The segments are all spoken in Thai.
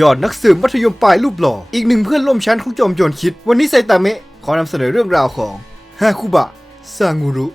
ยอดนักสืบมัธยมปลายรูปหล่อ อีกหนึ่งเพื่อนร่วมชั้นของจอมโจรคิด วันนี้ไซตาเมะขอนำเสนอเรื่องราวของฮาคุบะซางูรุ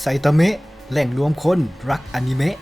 ไซตาเมะแหล่งรวมคนรักอนิเมะ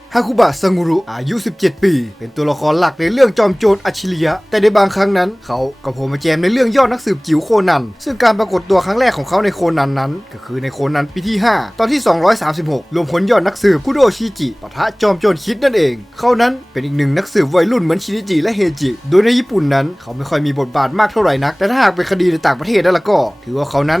ฮาคุบะซางูรุอายุ 17 ปี เป็นตัวละครหลักในเรื่องจอมโจรอัจฉริยะ แต่ในบางครั้งนั้น เขาก็โผล่มาแจมในเรื่องยอดนักสืบจิ๋วโคนัน ซึ่งการปรากฏตัวครั้งแรกของเขาในโคนันนั้น ก็คือในโคนันปีที่ 5 ตอนที่ 236 รวมพลยอดนักสืบคุโดชิจิปะทะจอมโจรคิดนั่นเอง เขานั้นเป็นอีกหนึ่งนักสืบวัยรุ่นเหมือนชินิจิและเฮจิ โดยในญี่ปุ่นนั้น เขาไม่ค่อยมีบทบาทมากเท่าไหร่นัก แต่ถ้าหากเป็นคดีในต่างประเทศนั่นละก็ ถือว่าเขานั้น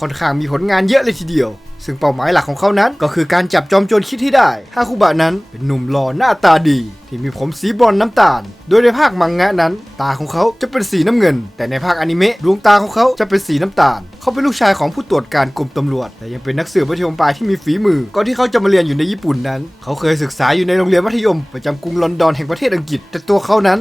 ค่อนข้างมีผลงานเยอะเลยทีเดียว ซึ่งเป้าหมายหลักของเขานั้นก็คือการจับจอมโจรคิดให้ได้ฮาคุบะนั้นเป็นหนุ่มหล่อหน้าตาดี ที่มีผมสีบรอนน้ำตาล โดยในภาคมังงะนั้น ตาของเขาจะเป็นสีน้ำเงิน แต่ในภาคอนิเมะดวงตาของเขาจะเป็นสีน้ำตาล เขาเป็นลูกชายของผู้ตรวจการกรมตำรวจ แต่ยังเป็นนักสืบมัธยมปลายที่มีฝีมือ ก่อนที่เขาจะมาเรียนอยู่ในญี่ปุ่นนั้น เขาเคยศึกษาอยู่ในโรงเรียนมัธยมประจำกรุงลอนดอนแห่งประเทศอังกฤษ แต่ตัวเขานั้น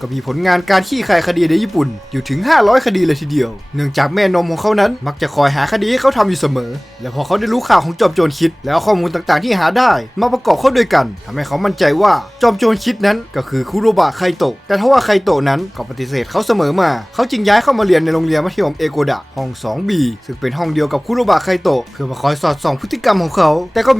ก็มีผลงานการขี้คายคดีในญี่ปุ่น อยู่ถึง 500 คดีเลยทีเดียว เนื่องจากแม่นมของเขานั้น มักจะคอยหาคดีให้เขาทำอยู่เสมอ และพอเขาได้รู้ข่าวของจอมโจรคิด แล้วข้อมูลต่างๆที่หาได้ มาประกอบเข้าด้วยกันทำให้เขามั่นใจว่าจอมโจรคิดนั้นก็คือคุโรบะไคโตะแต่ทว่าไคโตะนั้นก็ปฏิเสธเขาเสมอมา เขาจึงย้ายเข้ามาเรียนในโรงเรียนมัธยมเอโกดะห้อง 2B ซึ่งเป็นห้องเดียวกับคุโรบะไคโตะเพื่อมาคอยสอดส่องพฤติกรรมของเขา แต่ก็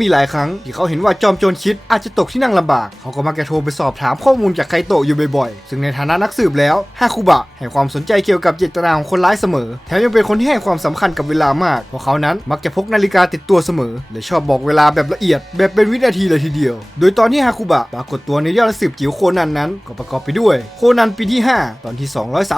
มีหลายครั้งที่เขาเห็นว่าจอมโจรคิดอาจจะตกที่นั่งลำบาก เขาก็มักจะโทรไปสอบถามข้อมูลจากไคโตะอยู่บ่อยๆ ซึ่งในฐานะนักสืบแล้วฮาคุบะให้ความสนใจเกี่ยวกับเจตนาของคนร้ายเสมอ แถมยังเป็นคนที่ให้ความสำคัญกับเวลามาก เพราะเขานั้นมักจะพกนาฬิกาติดตัวเสมอ และชอบบอกเวลาแบบละเอียด แบบเป็นวินาทีเลยทีเดียว โดยตอนที่ฮาคุบะปรากฏตัวในยอดสืบจิ๋วโคนันนั้นก็ประกอบไปด้วย โคนันปีที่ 5 ตอนที่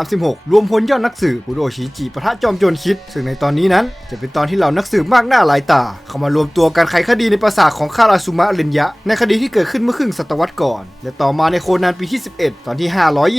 236 รวมพลยอดนักสืบคุโดชิจิปะทะจอมโจรคิด ซึ่งในตอนนี้นั้นจะเป็นตอนที่เหล่านักสืบมากหน้าหลายตา เข้ามารวมตัวกันไขคดีในปราสาทของคาราซุมะเรนยะ ในคดีที่เกิดขึ้นเมื่อครึ่งศตวรรษก่อน และต่อมาในโคนันปีที่ 11 ตอนที่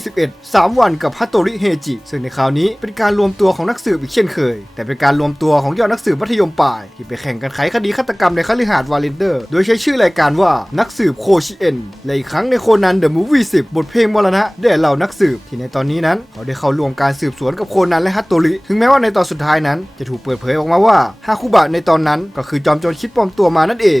521 3 วันกับฮัตโตริเฮจิ ซึ่งในคราวนี้เป็นการรวมตัวของนักสืบอีกเช่นเคย แต่เป็นการรวมตัวของยอดนักสืบมัธยมปลาย ที่ไปแข่งกันไขคดีฆาตกรรมในคฤหาสน์วาเลนเดอร์ โดยใช้ชื่อรายการว่านักสืบโคชิเอ็นและอีกครั้งในโคนันเดอะมูฟวี่10บทเพลงมรณะได้เหล่านักสืบ ที่ในตอนนี้นั้นเขาได้เข้าร่วมการสืบสวนกับโคนันและฮัตโตริ ถึงแม้ว่าในตอนสุดท้ายนั้น จะถูกเปิดเผยออกมาว่าฮาคุบะในตอนนั้นก็คือจอมโจรคิดปลอมตัวมานั่นเอง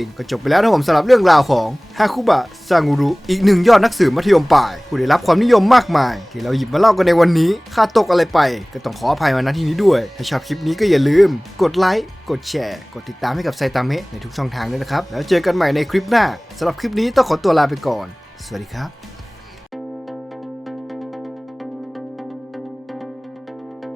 ก็จบไปแล้วนะผมสำหรับเรื่องราวของฮาคุบะซางูรุอีกหนึ่งยอดนักสืบมัธยมปลายผู้ได้รับความนิยมมากมาย ที่เราหยิบมาเล่ากันในวันนี้ค่าตกอะไรไป ก็ต้องขออภัยมาณที่นี้ด้วย ถ้าชอบคลิปนี้ก็อย่าลืม กดไลค์กดแชร์ กดติดตามให้กับไซตามะในทุกช่องทางด้วยนะครับ แล้วเจอกันใหม่ในคลิปหน้าสำหรับคลิปนี้ต้องขอตัวลาไปก่อน สวัสดีครับ